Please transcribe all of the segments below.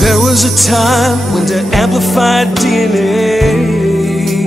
There was a time when to amplify DNA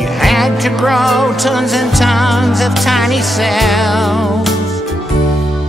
You had to grow tons and tons of tiny cells.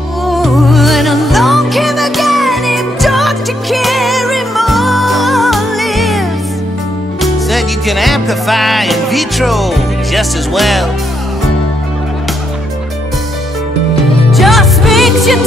Ooh, and along came the guy named Dr. Kary Mullis. Said you can amplify in vitro just as well. Just mix your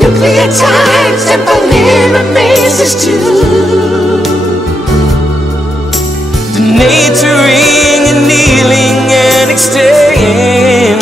Nucleotides and polymerases too. Denaturing, annealing, and extending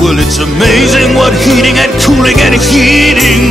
Well, it's amazing what heating and cooling and heating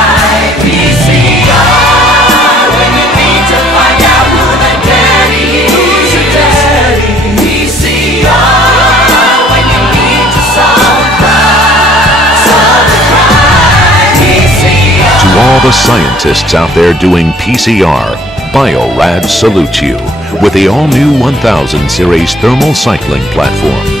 all the scientists out there doing PCR, Bio-Rad salutes you with the all-new 1000 series thermal cycling platform.